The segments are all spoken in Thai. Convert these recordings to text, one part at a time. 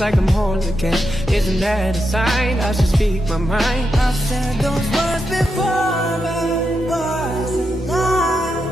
like I'm whole again. Isn't that a sign? I should speak my mind. I said those words before, but it was a lie.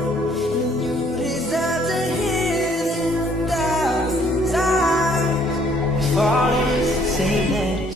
And you deserve to hear them a thousand times. Falling, all that.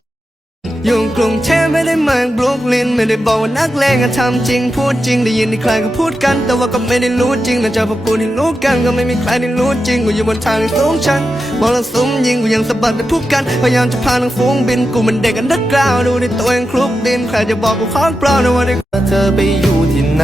ไม่ได้มากบรุกลินไม่ได้บอกว่านักเลงอะทำจริง พูดจริงได้ยินที่ใครก็พูดกัน แต่ว่าก็ไม่ได้รู้จริงแต่เจอพวกกูที่รู้กันก็ไม่มีใครได้รู้จริงกูอยู่บนทางที่สูงชันมองหลังซุ้มยิงกูยังสะบัดได้พูดกันพยายามจะพาทั้งฝูงบินกูมันเด็กอันดักกราวดูในตัวเองคลุกดินใครจะบอกกูของเปลอมนะว่าได้เธอไปอยู่ที่ไหน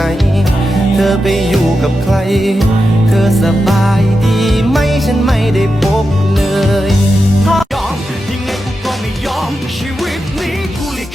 เธอไปอยู่กับใคร เธอสบายดี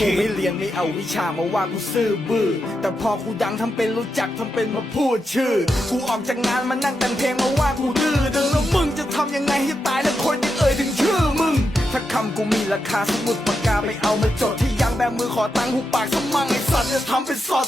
กูไม่เรียนไม่เอาวิชามาว่ากูซื่อบื้อแต่พอกูดังทำเป็นรู้จักทำเป็นมาพูดชื่อ กูออกจากงานมานั่งแต่งเพลงมาว่ากูดื้อดึงแล้วมึงจะทำยังไงให้ตายแล้วคนยังเอ่ยถึงชื่อมึง ถ้าคำกูมีราคาสมุดปากกาไปเอามาจดที่ยังแบมือขอตังค์หูปากสมั่งไอ้สัตว์จะทำเป็นสด